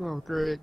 Oh, great.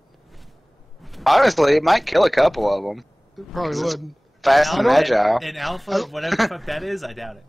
Honestly, it might kill a couple of them. It probably This is- would. Fast and Alpha- agile. An alpha, whatever the fuck that is, I doubt it.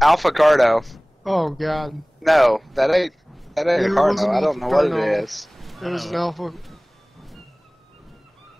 Alpha Cardo. Oh, God. No, that ain't that ain't It a Cardo. I don't know what it Cardo. is. It was an alpha.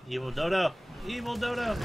Evil Dodo. Evil Dodo.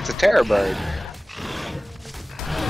It's a terror bird.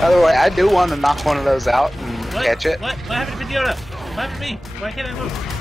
By the way, I do want to knock one of those out and What? catch it. What? What happened to Yoda? What happened to me? Why can't I move?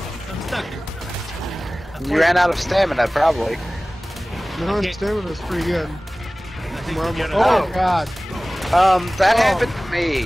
I'm stuck. I'm You ran out of stamina, probably. No, Okay. his stamina's pretty good. I think Well, Yoda- oh, God. Um, that Oh. happened to me.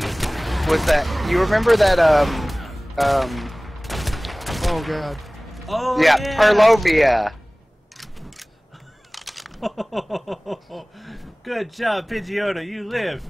With that, you remember that? Um, um, Oh, God. Oh, yeah, yeah. Perlovia. Good job, Pidgeotto. You live.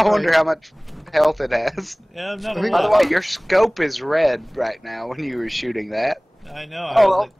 I wonder how much health it has. Yeah, not I a By the way, your scope is red right now when you were shooting that. I know. I Oh, well. like,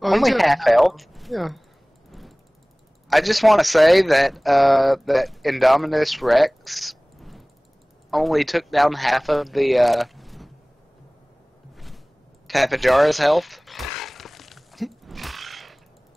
Oh, Only he's half health. Yeah. I just want to say that uh, that Indominus Rex only took down half of the uh, Tapajara's health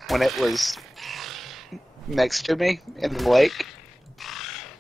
when it was next to me in the lake.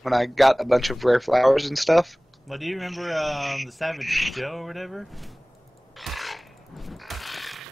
When I got a bunch of rare flowers and stuff. well, do you remember um, the Savage Joe or whatever?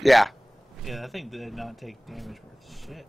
Yeah, Yeah, that thing did not take damage worth shit.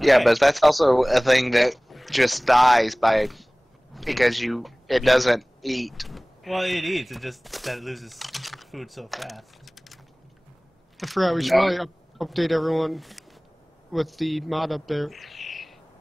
yeah, but that's also a thing that just dies by because you it doesn't eat. Well, it eats. It just that it loses food so fast. I forgot we should No. probably up- update everyone with the mod up there.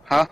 Huh?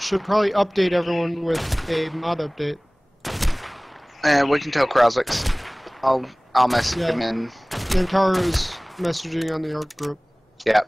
Should probably update everyone with a mod update. And we can tell Krausex. I'll I'll message Yeah. him in. Nantaro is messaging on the art group. Yeah,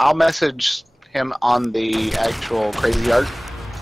I'll message him on the actual crazy art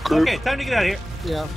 group. Okay, time to get out of here. Yeah.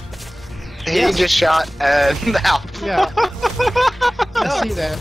He Yes. just shot uh, out. Yeah. I see that.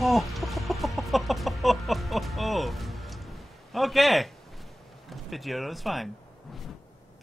Oh. okay. Pidgeotto is fine.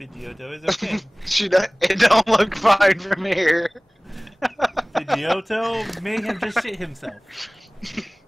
Pidgeotto is okay. she don't, it don't look fine from here. Pidgeotto may have just shit himself.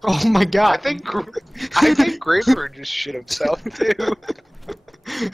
Oh my god. I think I think Gripper just shit himself too.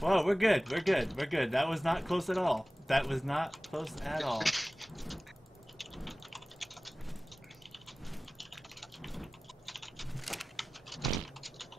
Whoa, we're good. We're good. We're good. That was not close at all. That was not close at all.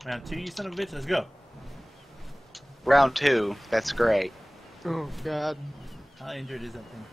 Round two, you son of a bitch. Let's go. Round two. That's great. Oh god. How injured is that thing?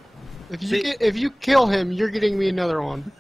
If you See- get if you kill him, you're getting me another one.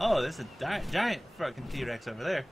Oh, there's a di- giant fucking T-Rex over there.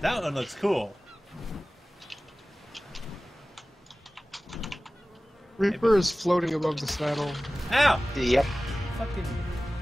That one looks cool. Reaper is floating above the saddle. Ow! Yep. Fucking.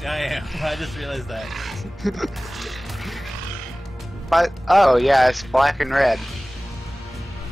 I am. I just realized that. But oh yeah, it's black and red.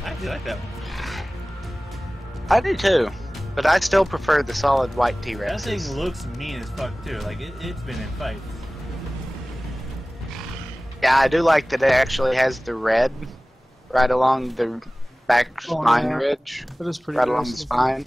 I actually like that one. I do too. But I still prefer the solid white T-Rex. That thing looks mean as fuck too. Like it, it's been in fights. Yeah, I do like that it actually has the red right along the back Oh, spine yeah. ridge. That is pretty Right along the awesome. spine.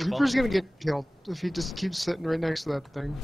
Reaper's gonna get killed if he just keeps sitting right next to that thing.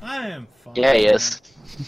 I am fine. Yeah, he is.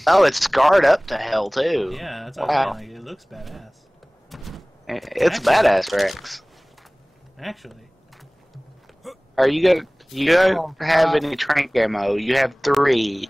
Oh, it's scarred up to hell too. Yeah, that's what Wow. I'm. Like, it looks badass. It's Actually- badass, Rex. Actually. Are you gonna you don't Oh, have God. any trank ammo? You have three.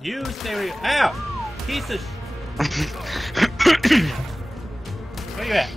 You stay where you. Ow! Piece of. Where you at?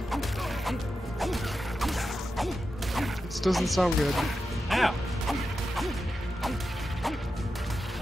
This doesn't sound good. Ow!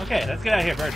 Okay, let's get out of here, bird.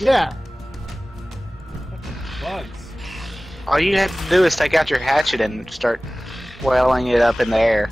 Yeah. Bugs. All you have to do is take out your hatchet and start welling it up in the air.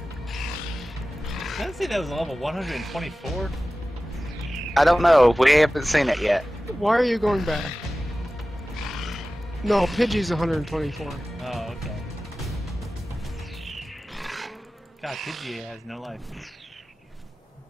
Did I say that was a level 124? I don't know. We haven't seen it yet. Why are you going back? No, Pidgey's 124. Oh, okay. God, Pidgeot has no life.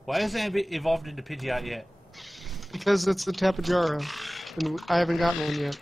Why hasn't it evolved into Pidgeot yet? Because it's the Tapajara. And I haven't gotten one yet.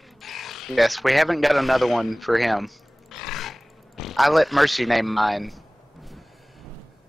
Yes, we haven't got another one for him. I let Mercy name mine.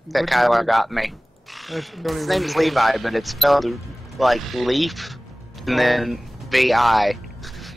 that What'd Kyler got me. His name's. Levi, but it's spelled like leaf and then V I.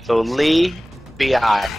So Lee V I.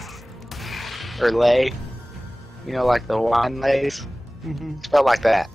Or lay. You know, like the wine lays? Mhm. Spelled like that.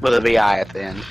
With a V I at the end.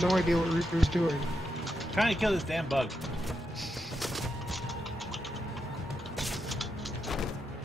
No idea what Reaper's doing. Trying to kill this damn bug.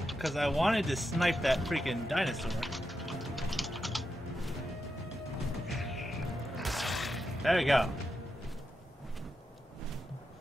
Because I wanted to snipe that freaking dinosaur. There we go.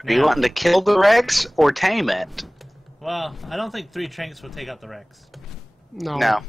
Are you wanting to kill the Rex or tame it? Well, I don't think three tranks will take out the Rex. No. No.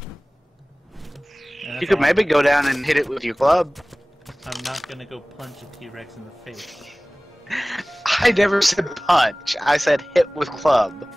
You could maybe go down and hit it with your club. I'm not gonna go punch a T-Rex in the face. I never said punch. I said hit with club.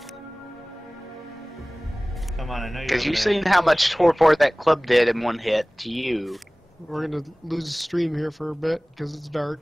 Come on, I know you're. Because you've there. seen how much torpor that club did in one hit to you. We're gonna lose the stream here for a bit because it's dark.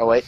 Oh wait.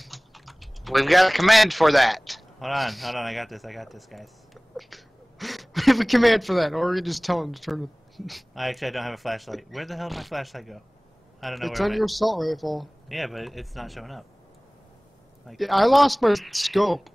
We've got a command for that. Hold on, hold on. I got this. I got this, guys. we have a command for that, or we can just tell him to turn the. I actually I don't have a flashlight. Where the hell did my flashlight go? I don't know It's where. on it your went. assault rifle. Yeah, but it's not showing up. Like, Yeah, I lost my scope.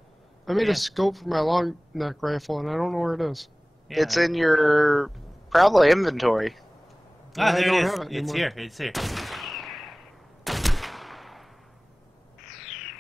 I made Yeah. a scope for my long neck rifle, and I don't know where it is. yeah. It's in your probably inventory. Ah, I there don't it have is. it it's here. It's here.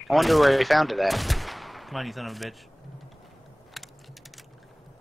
I wonder where he found it at. Come on, you son of a bitch.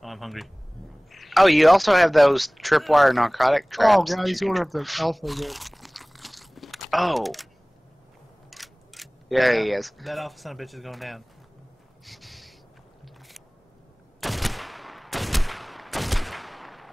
Oh, I'm hungry. Oh, you also have those tripwire narcotic Oh, traps. that guys, you you can- won't have to alpha again. Oh. Yeah, he is. That alpha son of a bitch is going down.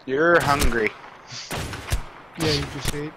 You're hungry. Yeah, you just ate.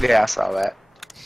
Yeah, I saw that.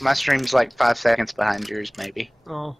My stream's like five seconds behind yours, maybe. Oh,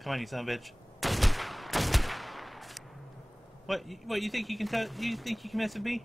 Come on, you son of a bitch. What? you- What? You think you can tell? You think you can mess with me?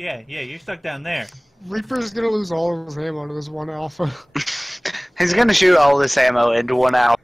Yeah, yeah. You're stuck down there. Reaper's gonna lose all of his ammo to this one alpha. he's gonna shoot all this ammo into one out.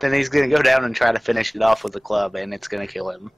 Then he's gonna go down and try to finish it off with a club, and it's gonna kill him.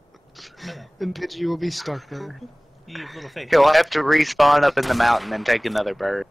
and Pidgey will be stuck there. You little face. He'll have to respawn up in the mountain and take another bird.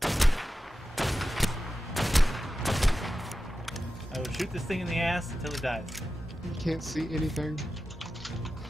I will shoot this thing in the ass until it dies. You can't see anything.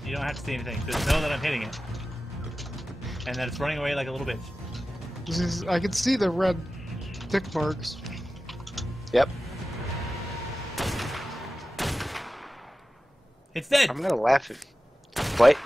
You don't have to see anything. Just know that I'm hitting it. And that it's running away like a little bitch. This is, I can see the red tick marks. Yep. It's dead! I'm gonna laugh. If... Wait,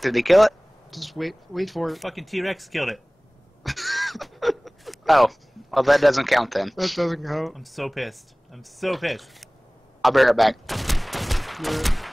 did they kill it? Just wait, wait for it. Fucking T-Rex killed it. Oh, well that doesn't count then. That doesn't count. I'm so pissed. I'm so pissed. I'll be right back. Yeah.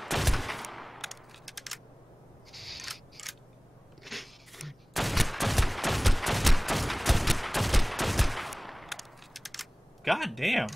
God damn.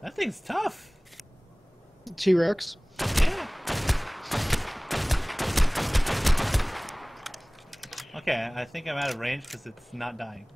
That thing's tough. T-Rex. Yeah. Okay, I think I'm out of range because it's not dying.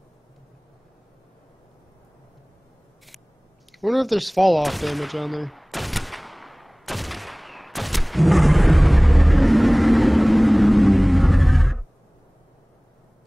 wonder if there's fall off damage on there.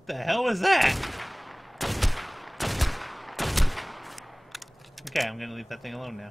the hell was that? Okay, I'm gonna leave that thing alone now.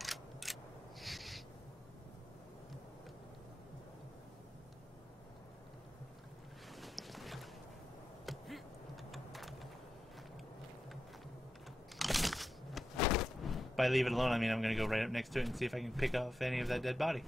By leave it alone, I mean I'm gonna go right up next to it and see if I can pick off any of that dead body.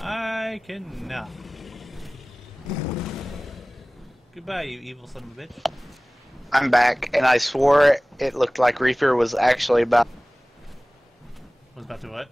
I cannot. Goodbye, you evil son of a bitch. I'm back, and I swore it looked like Reaper was actually about Was about to what?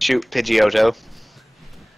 shoot Pidgeotto.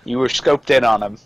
You were scoped in on him.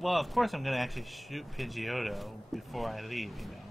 Well, of course I'm gonna actually shoot Pidgeotto before I leave. You know.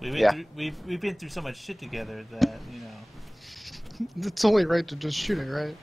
We went Yeah. through, we've we've been through so much shit together that you know. It's only right to just shoot it, right?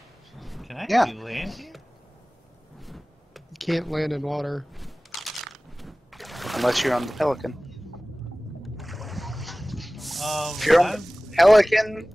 Can I Yeah. actually land here? You can't land in water. Unless you're on the Pelican. Um, If you're on I'm, the Pelican.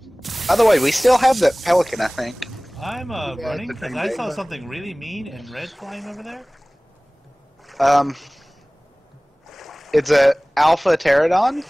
By the way, we still have the Pelican, I think. I'm uh, Yeah, running it's because I saw but- something really mean and red flying over there. Um, it's a Alpha Pterodon.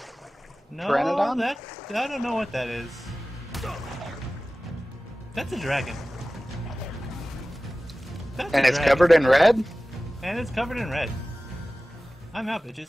No, Pteranodon? that I don't know what that is. That's a dragon. That's And a it's dragon. covered in red. And it's covered in red. I'm out, bitches.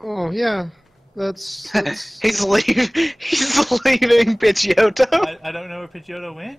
Oh yeah, that's, that's he's leaving. He's leaving Pidgeotto. I, I don't know where Pidgeotto went.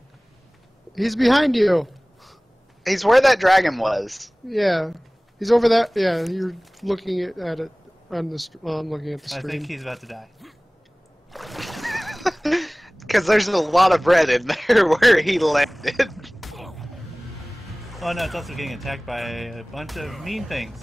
he's behind you. He's where that dragon was. Yeah, he's over that. Yeah, you're looking at, at it on the. Well, I'm looking at the screen. I think he's about to die. Because there's a lot of red in there where he landed. Oh no, it's also getting attacked by a bunch of mean things.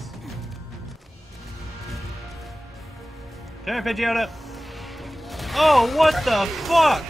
Come here, Pidgeotto! Oh, what the fuck?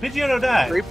Pidgeotto died.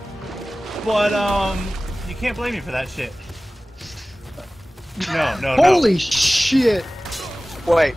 But, um, you can't blame me for that shit. No, no, no. Holy shit! Wait.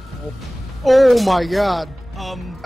Oh my god! Um,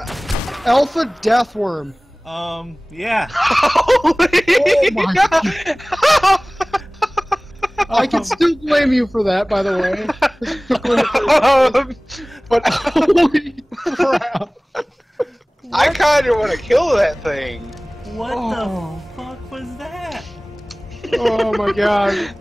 Alpha Deathworm. um, yeah. Holy Oh my God. I can still blame you for that, by the way. Um, but Holy crap! I kind of want to kill that thing. What Oh. the fuck was that? Oh my god!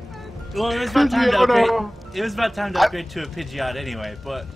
Well, it was about time to upgrade. It was about time to I- upgrade to a Pidgeot anyway, but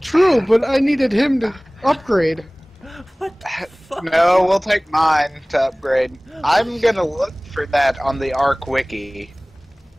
True, but I needed him to upgrade. what the fuck? No, we'll take mine to upgrade. I'm gonna look for that on the ARK Wiki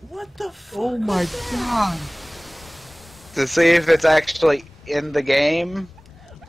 What the fuck? Oh my god! to see if it's actually in the game.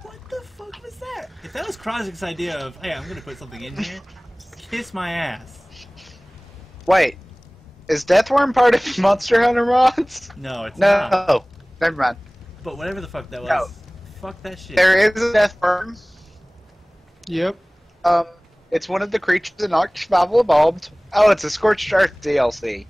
What the fuck was that? If that was Krozik's idea of, hey, I'm gonna put something in here, kiss my ass. Wait, is Deathworm part of Monster Hunter mods? No, it's No, not. No, never mind. But whatever the fuck that was, No. fuck that shit. There is a Deathworm. Yep. Um, it's one of the creatures in ARK Survival Evolved. Oh, it's a Scorched Earth DLC.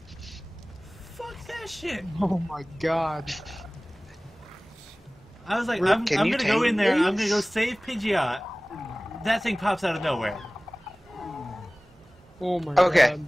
Fuck that shit. Oh my god. I was like, Rick, I'm, I'm gonna go in there, I'm gonna go save Pidgeot. That thing pops out of nowhere. Oh my god. Okay. god.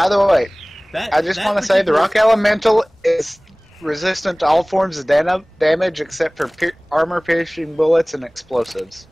By the way, That I just want to say the particular- Rock Elemental is resistant to all forms of dana- damage except for pier- armor-piercing bullets and explosives.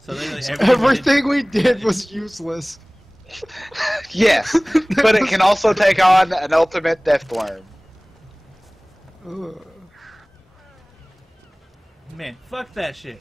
So literally everything. we did- Everything we did was useless. yes, but it can also take on an ultimate Deathworm. Ugh. Man, fuck that shit.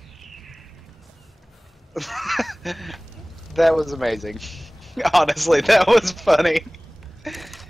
that was amazing. Honestly, that was funny.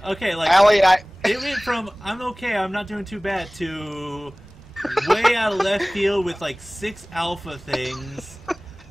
Okay, like Allie, I it went from I'm okay, I'm not doing too bad to way out of left field with like six alpha things.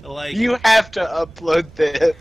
Like you have to upload this.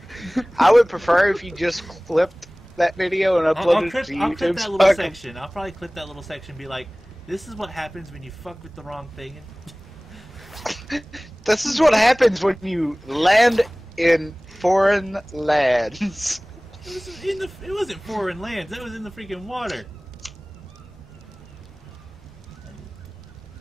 I would prefer if you just clipped that video and I'll, uploaded I'll it clip, to I'll clip that little section. I'll probably clip that little section. and Be like, this is what happens when you fuck with the wrong thing. This is what happens when you land in foreign lands. It was in the. It wasn't foreign lands. That was in the freaking water.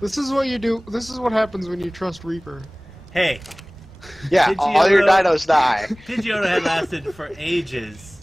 This is what you do. This is what happens when you trust Reaper. Hey, Yeah, Did all your you, dinos die. Pidgeotto had lasted for ages.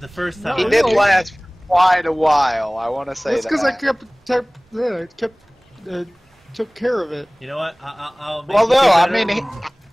The first time. He did really? last for quite a while. I want to say That's that. because I kept, kept, yeah, kept, uh, took care of it. You know what? I, I, I'll make Well, you no, I mean, he,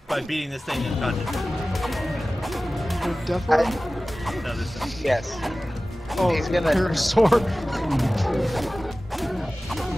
by beating this thing unconscious. With Deathworm? No, this time. yes. oh, he's gonna- Pterosaur.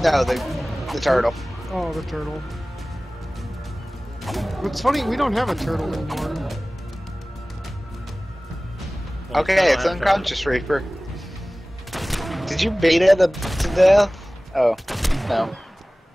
No, the the turtle. Oh, the turtle. What's funny, we don't have a turtle anymore. Well, Okay, it's I have unconscious Reaper. Did you beat it to to death? Oh, no.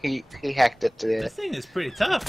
He he hacked it to This death. thing is pretty tough.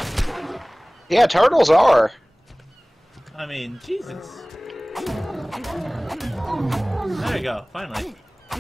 Yeah, turtles are. I mean, Jesus. There you go, finally. I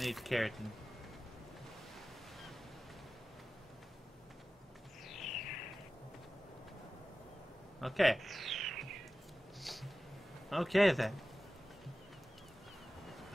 need keratin. Okay. Okay then.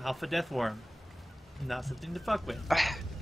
Alpha Death Worm. Not something to fuck with.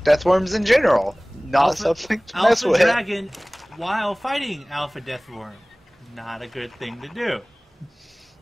Death worms in general, not Alpha- something to mess Alpha with. Dragon while fighting Alpha Death Worm. Not a good thing to do.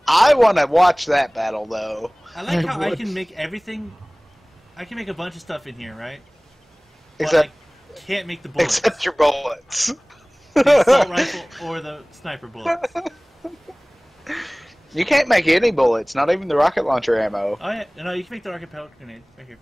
I want to watch that battle though. I like how I would. can make everything. I can make a bunch of stuff in here, right? But Except, I can't make the bullets. except your bullets. the assault rifle or the sniper bullets. you can't make any bullets, not even the rocket launcher ammo. Oh yeah, no, you can make the rocket pellet grenade right here.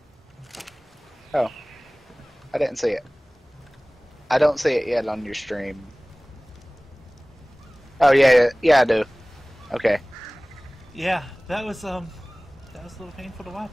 Oh. I didn't see it. I don't see it yet on your stream. Oh yeah, yeah, yeah, I do. Okay. Yeah, that was um, that was a little painful to watch.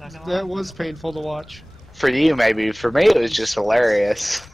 Not gonna lie. That was painful to watch. For you, maybe. For me, it was just hilarious.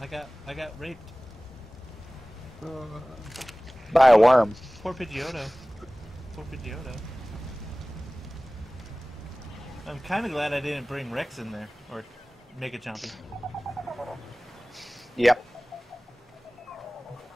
I got I got raped. Uh, By a worm. Poor Pidgeotto. Poor Pidgeotto. I'm kind of glad I didn't bring Rex in there or Mega Chompy. Yep.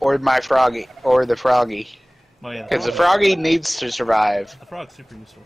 Or my froggy. Or the froggy. Oh yeah, Because the frog, froggy needs to survive. the frog's super useful.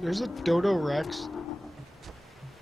there's a Dodo Rex.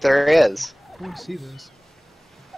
There is. I want to see this.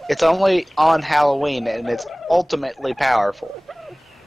It's only on Halloween, and it's ultimately powerful.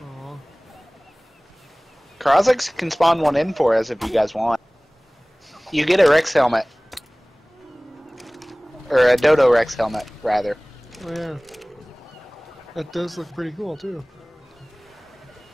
Aw. Krozix can spawn one in for us if you guys want. You get a Rex helmet. Or a Dodo Rex helmet, rather. Oh yeah. That does look pretty cool too.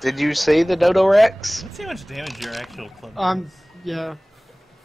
Did you see the Dodo Rex? Let's see how much damage your actual club Um, does. yeah.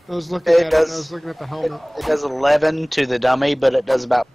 I was looking It at it. does- and I was looking at the helmet. it does 11 to the dummy, but it does about.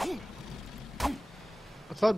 I thought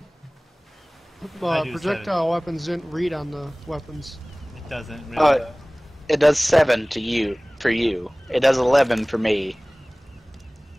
uh, do projectile weapons didn't read on the weapons. It doesn't really. Oh, It does 7 to you, for you. It does 11 for me.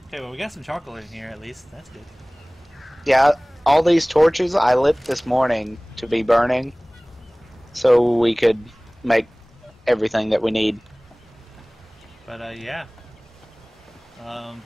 Okay, well we got some chocolate in here at least. That's good. Yeah, all these torches I lit this morning to be burning, so we could make everything that we need. But uh, yeah. Um.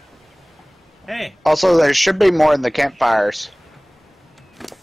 Hey, Also, there should be more in the campfires.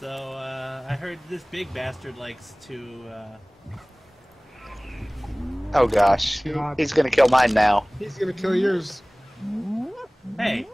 so uh, I heard this big bastard likes to. Uh, Oh gosh, God. he's gonna kill mine now. He's gonna kill yours. Hey.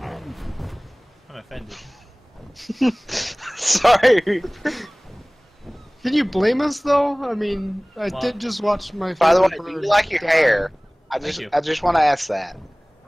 I'm offended. Sorry. Can you blame us though? I mean, I Well- did just watch my. By the way, do you like your die. hair? I Thank just, you. I just want to ask that.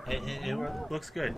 It, it, it looks good.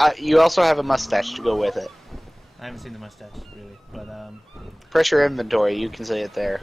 Uh, you also have a mustache to go with it. I haven't seen the mustache really, but um. Press your inventory. You can see it there.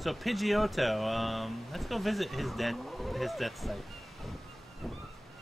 So Pidgeotto, um, let's go visit his death his death site.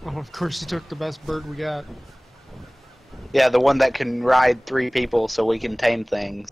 Oh, of course, he took the best bird we got. Yeah, the one that can ride three people, so we can tame things.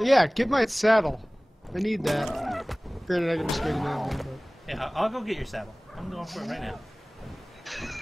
Yeah, get my saddle. I need that. Granted, I can just make an animal, but. Yeah, I- I'll go get your saddle. I'm going for it right now.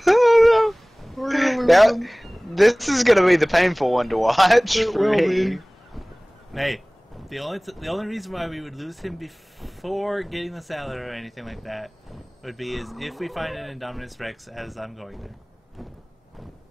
We're gonna lose this is gonna be the painful one to watch It for me. be. Hey, the only the only reason why we would lose him before getting the saddle or anything like that would be is if we find an Indominus Rex as I'm going there.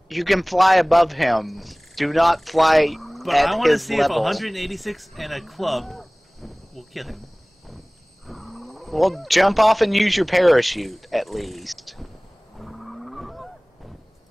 You can fly above him. Do not fly But at I want to see level. if 186 and a club will kill him. Well, jump off and use your parachute at least.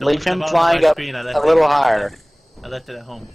Leave him flying up screen, a little higher. I left it at home.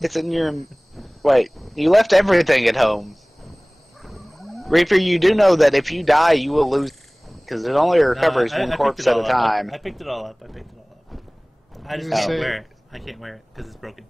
It's in your. Wait, you left everything at home. Reaper, you do know that if you die, you will lose. Because it only recovers No, I- I one picked corpse at a up. I- time. I, picked it all up. I picked it all up. I just You can't wear it. I can't wear it because it's broken.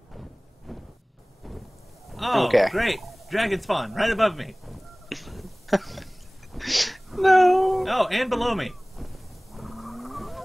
Oh, Okay. great! Dragon spawn right above me. No. Oh, and below me.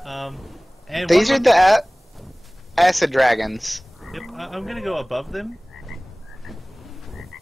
Um, and These are the a- acid dragons. Yep, I- I'm gonna go above them.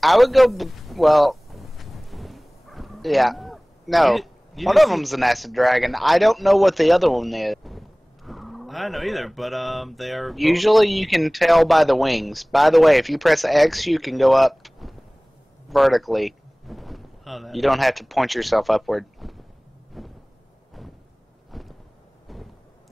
I would go. b- Well. Yeah. No. You- you One of see- them's an acid dragon. I don't know what the other one is. I don't know either, but um, they are both- Usually you can tell by the wings. By the way, if you press X, you can go up vertically. Oh, that, You don't have to point yourself upward.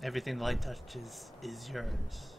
Everything the light touches is yours.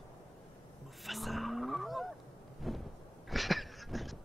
Mufasa.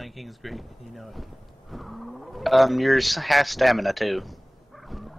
Shut. Lion King is great. You know it. Um, yours half stamina too.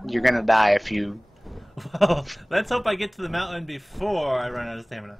You're gonna die if you. Well, let's hope I get to the mountain before I run out of stamina.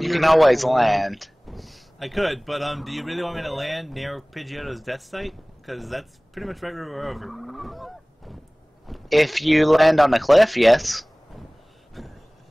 You can always land. I could, but um, do you really want me to land near Pidgeotto's death site? Because that's pretty much right where we're over. If you land on a cliff, yes.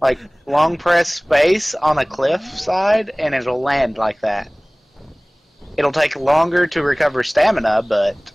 Like long press space on a cliff side, and it'll land like that. It'll take longer to recover stamina, but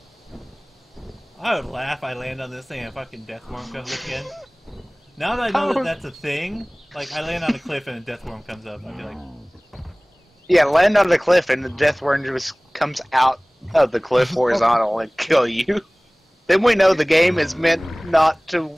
I would laugh. if I land on this thing and a fucking death worm comes up again. Now that I know that oh. that's a thing, like I land on a cliff and a death worm comes up, I'd be like, yeah, land on the cliff and the death worm just comes out of the cliff horizontal and kill you. Then we know the game is meant not to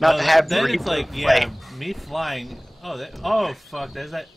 not No, to have then it's like, yeah, me flying. Oh, that, oh fuck, there's that.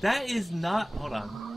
That is not. Hold on.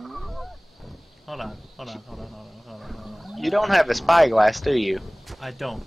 Hold on. Hold on. Hold on. Hold on. Hold on. Hold on. You don't have a spyglass, do you? I don't.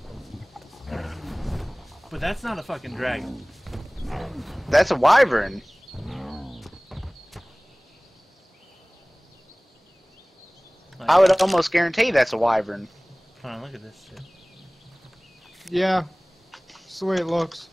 But that's not a fucking dragon. That's a wyvern. Like, I would almost guarantee that's a wyvern. Hold on. Look at this shit. Yeah. That's the way it looks.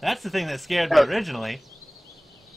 That's the thing that scared me originally.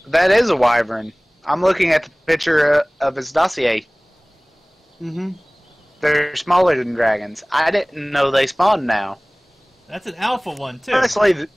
That is a wyvern. I'm looking at the picture uh, of his dossier. Mm-hmm. They're smaller than dragons. I didn't know they spawn now. That's an alpha one too. Honestly, the,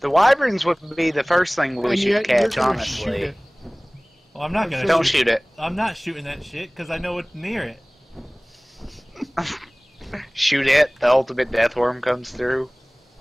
the wyverns would be the first thing we and should yet catch. you're gonna shoot Honestly. Well, I'm not gonna. don't shoot. shoot it. I'm not shooting that shit because I know it's near it. Shoot it. The ultimate death worm comes through.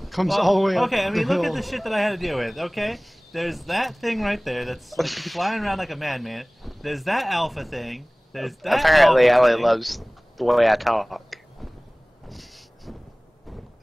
Comes Well, all the way up okay, I mean, the look at the shit that I had to deal with. Okay, there's that thing right there that's like, flying around like a madman. There's that alpha thing. There's that. Apparently, alpha Ellie thing. loves the way I talk.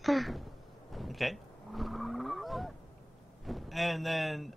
Okay. And then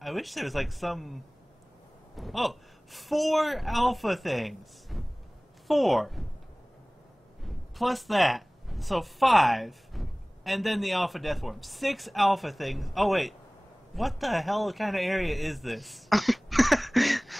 I wish there was like some. Oh, four alpha things. Four. Plus that. So five. And then the alpha death worm. Six alpha things. Oh, wait. What the hell kind of area is this?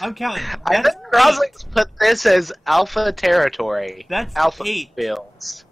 I'm counting. I think eight. Croslex put this as alpha territory. That's alpha eight. fields.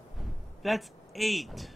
That's eight.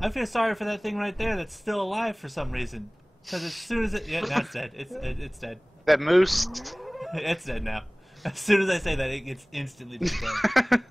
I feel sorry for that thing right there that's still alive for some reason. Because as soon as it, yeah, that's dead. It's it, it's dead. That moose. It's dead now. As soon as I say that, it gets instantly dead.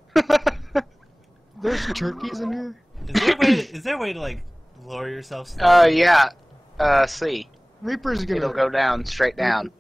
There's turkeys in here. Is there a way? To, is there a way to like lower yourself? Stuff? uh, yeah. Uh, see. Reaper's gonna. It'll go down, straight down.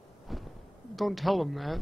Don't tell him that.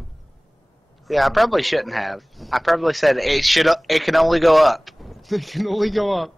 Yeah, I probably shouldn't have. I probably said it should. It can only go up. it can only go up.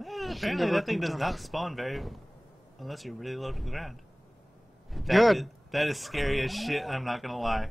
Eh, apparently, that thing come does down. not spawn very, unless you're really low to the ground. That Good. is- that is scary as shit. I'm not gonna lie.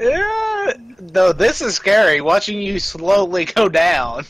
Yeah, though this is scary. Watching you slowly go down.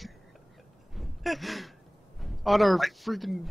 On our freaking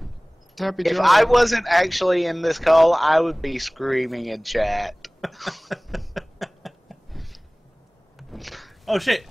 tappy If jaw. I wasn't actually in this call, I would be screaming in chat. oh shit!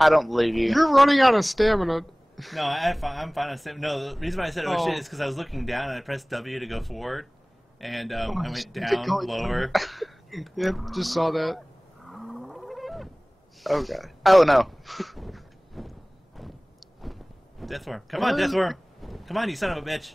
I don't believe you. You're running out of stamina. No, I, I'm fine. I'm fine. on sta- No, the reason why I said it was Oh. shit is because I was looking down and I pressed W to go forward, and um, Oh, I went down lower. Yep, just saw that. Okay. Oh no. Deathworm, come on, What? Deathworm, come on, you son of a bitch!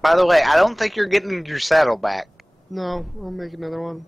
By the way, I don't think you're getting your saddle back. No, I'll make another one.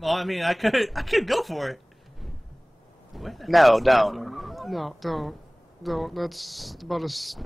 Well, I mean, I could, I could go for it. No, don't. Deathworm? No, don't. Don't. That's about as.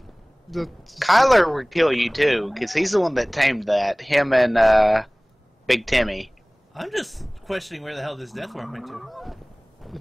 The. Kyler would kill you too, because he's the one that tamed that. Him and uh, Big Timmy. I'm just questioning where the hell this Deathworm went to.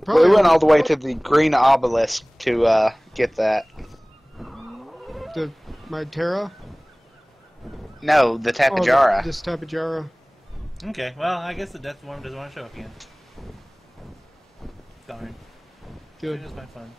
Probably we went all the way to the green obelisk to uh, get that. The my Terra. No, the Oh, Tapajara. the- This Tapajara. Okay, well, I guess the Death Worm doesn't want to show up again. Darn. Good. It was my fun.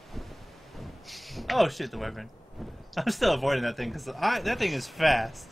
Oh shit, the Wyvern. I'm still avoiding that thing because that thing is fast.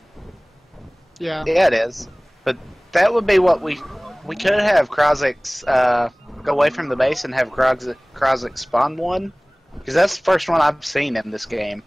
Yeah. Yeah, it is. But that would be what we we could have Krozix uh, go away from the base and have Krozix, Krozix spawn one. Because that's the first one I've seen in this game.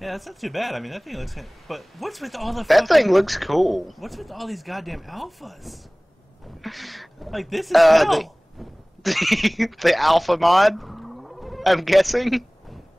Yeah, that's not too bad. I mean, that thing looks. But what's with all the That fucking, thing looks cool. What's with all these goddamn alphas? Like this is Uh, hell. The, the alpha mod, I'm guessing.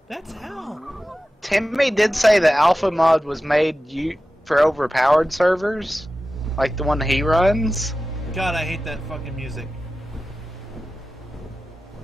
That's hell. Timmy did say the alpha mod was made you for overpowered servers, like the one he runs. God, I hate that fucking music.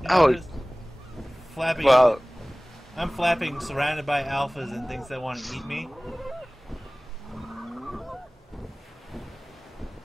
Oh. Flapping. Well, I'm flapping, surrounded by alphas and things that want to eat me.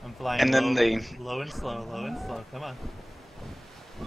I'm flying And then low, the- low and slow, low and slow. Come on.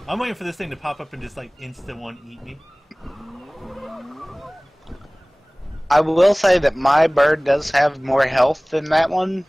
I'm waiting for this thing to pop up and just like instant one eat me. I will say that my bird does have more health than that one.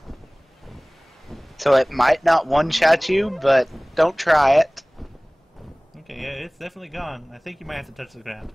So it might not one-shot you, but don't try it. Okay, yeah, it's definitely gone. I think you might have to touch the ground.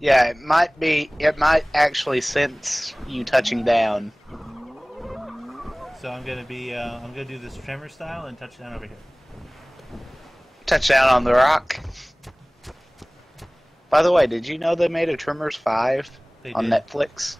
Yeah, it might be, it might actually sense you touching down. So I'm gonna be, uh, I'm gonna do this tremor style and touch down over here. Touch down on the rock. By the way, did you know they made a Tremors 5 They on did. Netflix?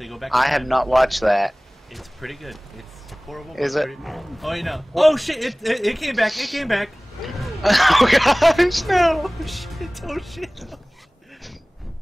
They go back. I have not watched that. It's pretty good. It's horrible. Is it? Pretty... Oh, you know. Oh shit! It, it it came back. It came back. oh gosh, no! Oh shit! Oh shit!